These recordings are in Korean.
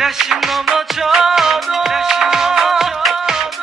다시 넘어져도 다시 넘어져도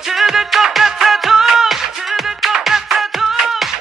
죽을 것 같아도 죽을 것 같아도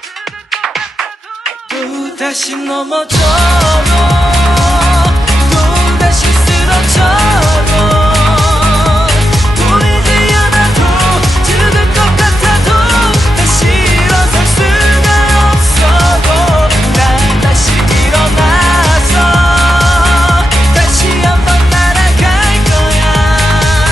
죽을 것 같아도 또 다시 넘어져도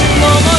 Mama.